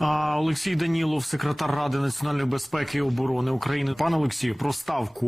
Олексій Данілов, секретар Ради національної безпеки і оборони України. Пане Олексію, про ставку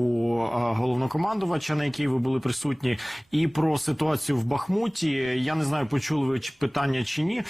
головнокомандувача, на якій ви були присутні, і про ситуацію в Бахмуті. Я не знаю, почули ви питання чи ні.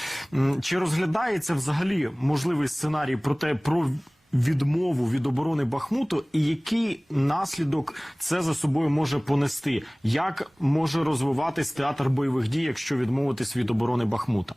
Чи розглядається взагалі можливий сценарій про те, про відмову від оборони Бахмуту, і який наслідок це за собою може понести? Як може розвиватись театр бойових дій, якщо відмовитись від оборони Бахмута?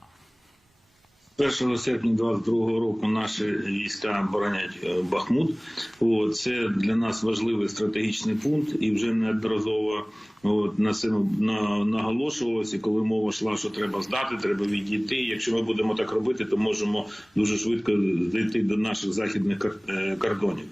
1 серпня 22 року наші війська боронять е, Бахмут. От, це для нас важливий стратегічний пункт, і вже неодноразово от, на на, наголошувалося, коли мова йшла, що треба здати, треба відійти. Якщо ми будемо так робити, то можемо дуже швидко дійти до наших західних е, кордонів.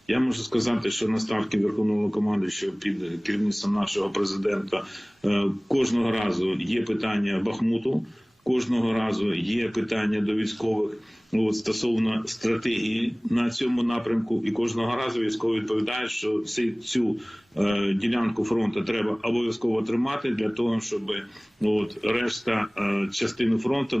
Я можу сказати, що на ставки Верховного командуючого під керівництвом нашого президента е, кожного разу є питання Бахмуту. Кожного разу є питання до військових от, стосовно стратегії на цьому напрямку, і кожного разу військові відповідають, що цю, е, ділянку фронту треба обов'язково тримати для того, щоб от решта е, частини фронту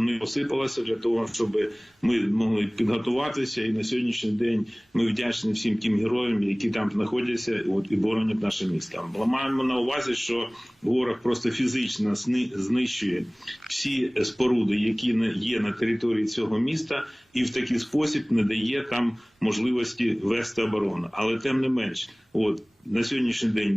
не посипалася, для того, щоб ми могли підготуватися. І на сьогоднішній день ми вдячні всім тим героям, які там знаходяться, от і боронять наше місто. Маємо на увазі, що ворог просто фізично зни- знищує всі споруди, які є на території цього міста, і в такий спосіб не дає там можливості вести оборону. Але тим не менш, от на сьогоднішній день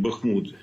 Бахмут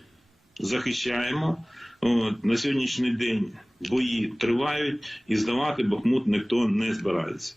захищаємо. От, на сьогоднішній день бої тривають, і здавати Бахмут ніхто не збирається.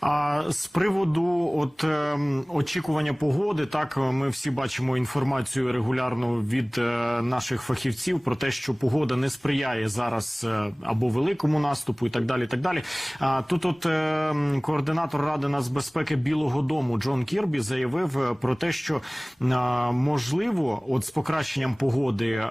А з приводу от ем, очікування погоди, так ми всі бачимо інформацію регулярно від е, наших фахівців про те, що погода не сприяє зараз е, або великому наступу, і так далі. і Так далі. А тут, от ем, координатор ради нацбезпеки Білого Дому Джон Кірбі заявив е, про те, що е, можливо, от з покращенням погоди е,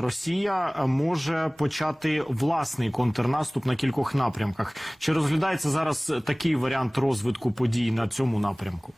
Росія е, може почати власний контрнаступ на кількох напрямках. Чи розглядається зараз такий варіант розвитку подій на цьому напрямку?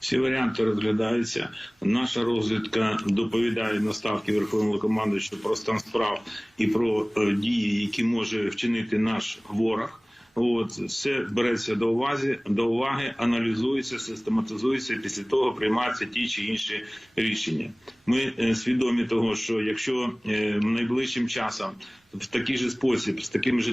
Всі варіанти розглядаються. Наша розвідка доповідає на ставки Верховного командуючого про стан справ і про е, дії, які може вчинити наш ворог. От все береться до уваги, до уваги, аналізується, систематизується. і Після того приймаються ті чи інші рішення. Ми е, свідомі того, що якщо е, найближчим часом в такий же спосіб, з такими ж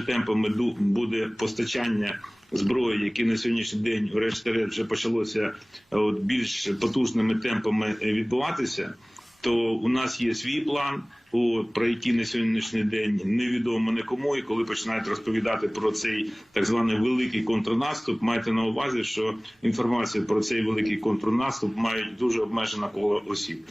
темпами буде постачання зброї, які на сьогоднішній день, врешті-решт, вже почалося е, от, більш потужними темпами відбуватися, то у нас є свій план, от, про який на сьогоднішній день невідомо нікому. І коли починають розповідати про цей так званий великий контрнаступ, майте на увазі, що інформація про цей великий контрнаступ мають дуже обмежене коло осіб.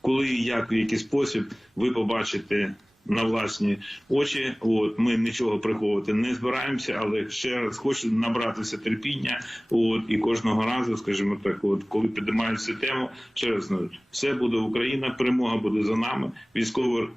Коли і як в який спосіб ви побачите на власні очі. От ми нічого приховувати не збираємося, але ще раз хочу набратися терпіння. От і кожного разу, скажімо так, от коли піднімають тему, ще раз все буде Україна, перемога буде за нами. Військові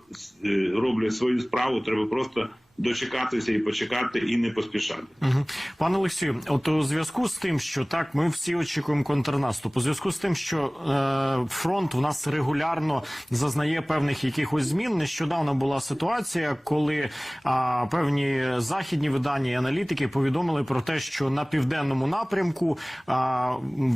е, роблять свою справу. Треба просто дочекатися і почекати, і не поспішати. Мгм. Пане Олексію, от у зв'язку з тим, що так ми всі очікуємо контрнаступ, у зв'язку з тим, що е, фронт в нас регулярно зазнає певних якихось змін. Нещодавно була ситуація, коли а, певні західні видання і аналітики повідомили про те, що на південному напрямку а,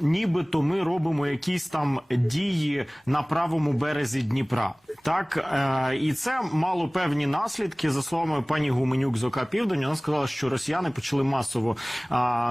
нібито ми робимо якісь там дії на правому березі Дніпра. Так е, і це мало певні наслідки. За словами пані Гуменюк з ОК Південь, вона сказала, що росіяни почали масово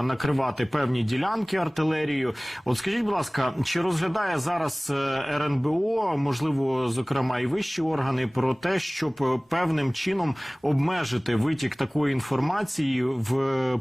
накривати певні ділянки артилерією. От скажіть, будь ласка, чи розглядає зараз е, РНБО, можливо, зокрема і вищі органи, про те, щоб певним чином обмежити витік такої інформації в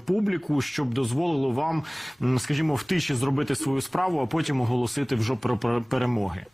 публіку, щоб дозволило вам, скажімо, в тиші зробити свою справу, а потім оголосити вже про перемоги?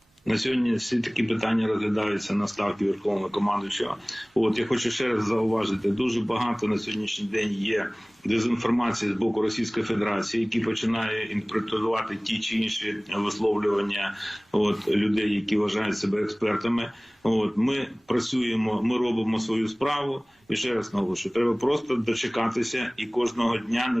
На сьогодні всі такі питання розглядаються на ставки Верховного командуючого. От я хочу ще раз зауважити, дуже багато на сьогоднішній день є дезінформації з боку Російської Федерації, які починає інтерпретувати ті чи інші висловлювання от людей, які вважають себе експертами. От ми працюємо, ми робимо свою справу. І ще раз наголошую, треба просто дочекатися і кожного дня не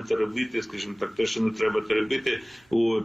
теребити, скажімо так, те, що не треба теребити. От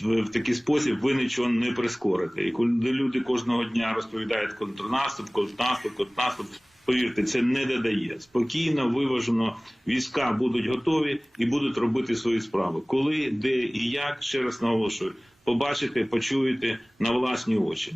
в такий спосіб ви нічого не прискорите. І коли люди кожного дня розповідають контрнаступ, контрнаступ, контрнаступ, Повірте, це не додає. Спокійно, виважено, війська будуть готові і будуть робити свої справи. Коли, де і як, ще раз наголошую, побачите, почуєте на власні очі.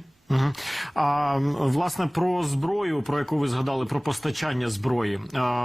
А власне про зброю, про яку ви згадали, про постачання зброї.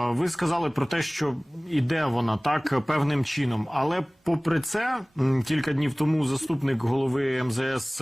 Ви сказали про те, що іде вона так певним чином. Але попри це, кілька днів тому заступник голови МЗС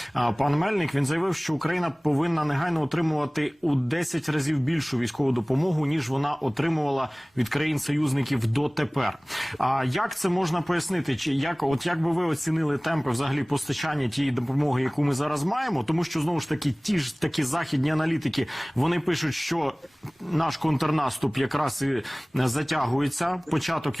а, пан Мельник він заявив, що Україна повинна негайно отримувати у 10 разів більшу військову допомогу, ніж вона отримувала від країн-союзників дотепер. А як це можна пояснити? Чи як от як би ви оцінили темпи взагалі постачання тієї допомоги, яку ми зараз маємо? Тому що знову ж таки ті ж такі західні аналітики вони пишуть, що наш контрнаступ якраз і затягується. Початок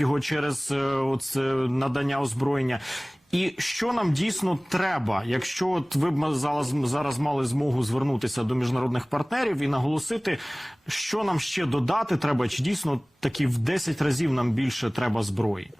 його через е, оце надання озброєння. І що нам дійсно треба, якщо от ви б зараз, зараз мали змогу звернутися до міжнародних партнерів і наголосити, що нам ще додати треба, чи дійсно таки в 10 разів нам більше треба зброї?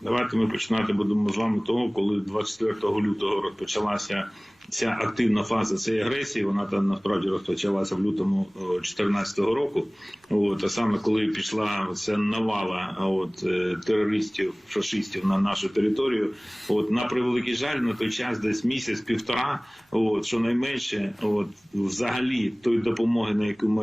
Давайте ми починати будемо з вами того, коли 24 лютого розпочалася ця активна фаза цієї агресії. Вона там насправді розпочалася в лютому 2014 року. От а саме коли пішла ця навала от е, терористів, фашистів на нашу територію. От на превеликий жаль, на той час десь місяць-півтора, от щонайменше, от взагалі тої допомоги, на яку ми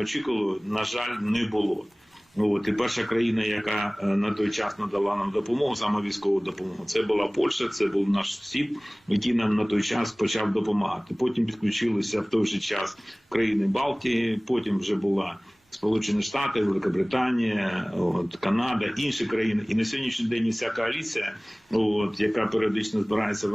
очікували, на жаль, не було. От і перша країна, яка е, на той час надала нам допомогу, саме військову допомогу, це була Польща. Це був наш сусід, який нам на той час почав допомагати. Потім підключилися в той же час країни Балтії. Потім вже була Сполучені Штати, Велика Британія, от Канада, інші країни. І на сьогоднішній день ця коаліція, от яка періодично збирається в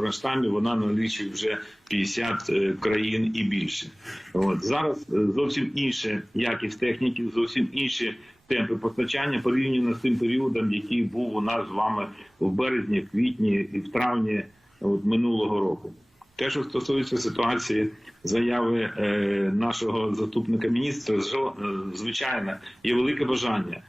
Раштамі, вона налічує вже 50 е, країн і більше. От зараз е, зовсім інша якість техніки, зовсім інші темпи постачання порівняно з тим періодом, який був у нас з вами в березні, в квітні і в травні от, минулого року. Те, що стосується ситуації заяви е, нашого заступника міністра, зжо- е, звичайно, є велике бажання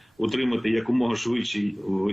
отримати якомога швидше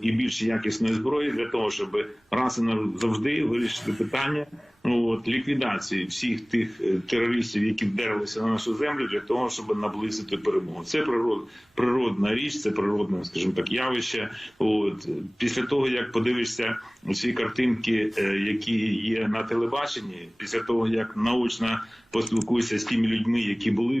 і більш якісної зброї для того, щоб раз і назавжди вирішити питання от, ліквідації всіх тих е, терористів, які вдерлися на нашу землю, для того, щоб наблизити перемогу. Це природ, природна річ, це природне, скажімо так, явище. От після того, як подивишся усі картинки, е, які є на телебаченні, після того як наочно поспілкуєшся з тими людьми, які були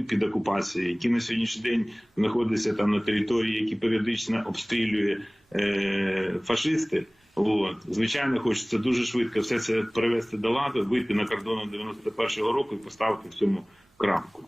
під окупацією, які на сьогоднішній день знаходяться там на території, які періодично обстрілює е, фашисти. От звичайно, хочеться дуже швидко все це привести до ладу, вийти на кордону 91-го року і поставити в цьому крапку.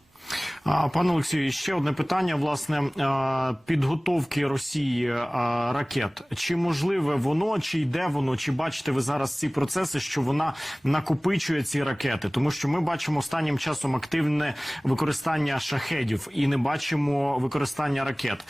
Пане Олексію, ще одне питання. Власне, підготовки Росії ракет. Чи можливе воно, чи йде воно, чи бачите ви зараз ці процеси, що вона накопичує ці ракети? Тому що ми бачимо останнім часом активне використання шахедів і не бачимо використання ракет.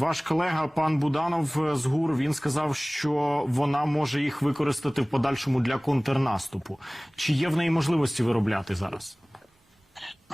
Ваш колега пан Буданов з ГУР він сказав, що вона може їх використати в подальшому для контрнаступу. Чи є в неї можливості виробляти зараз?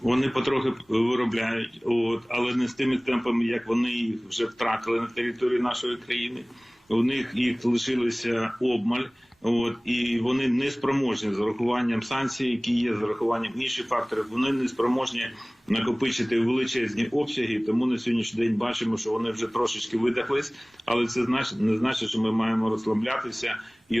Вони потрохи виробляють, от, але не з тими темпами, як вони їх вже втратили на території нашої країни. У них їх лишилися обмаль. От і вони не спроможні з урахуванням санкцій, які є з урахуванням інших факторів. Вони не спроможні накопичити величезні обсяги. Тому на сьогоднішній день бачимо, що вони вже трошечки видихлись, але це не значить, що ми маємо розслаблятися і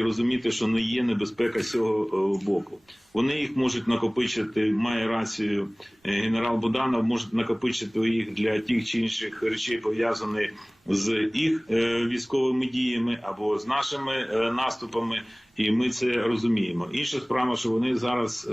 розуміти, що не є небезпека з цього е, боку. Вони їх можуть накопичити. Має рацію е, генерал Буданов, можуть накопичити їх для тих чи інших речей, пов'язаних з їх е, військовими діями або з нашими наступами. І ми це розуміємо. Інша справа, що вони зараз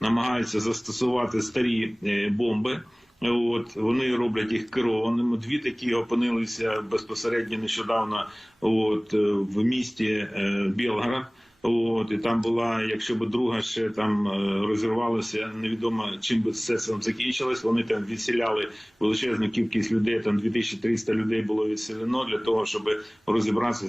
намагаються застосувати старі е, бомби. От вони роблять їх керованими. Дві такі опинилися безпосередньо нещодавно. От е, в місті е, Білгород. От і там була, якщо б друга ще там розірвалася, невідомо чим би це закінчилось. Вони там відселяли величезну кількість людей. Там 2300 людей було відселено для того, щоб розібратися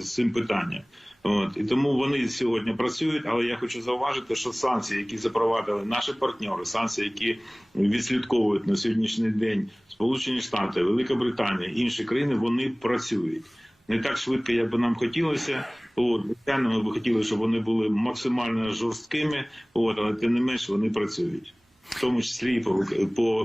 з цим питанням. От і тому вони сьогодні працюють. Але я хочу зауважити, що санкції, які запровадили наші партнери, санкції, які відслідковують на сьогоднішній день Сполучені Штати, Велика Британія, інші країни, вони працюють не так швидко, як би нам хотілося. От, звичайно, ми б хотіли, щоб вони були максимально жорсткими. От, але тим не менш вони працюють. в тому числі і по, по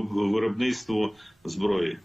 виробництву зброї.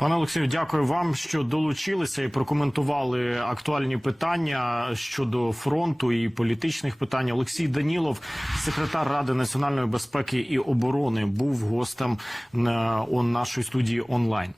Пане Олексію, дякую вам, що долучилися і прокоментували актуальні питання щодо фронту і політичних питань. Олексій Данілов, секретар Ради національної безпеки і оборони, був гостем на нашій студії онлайн.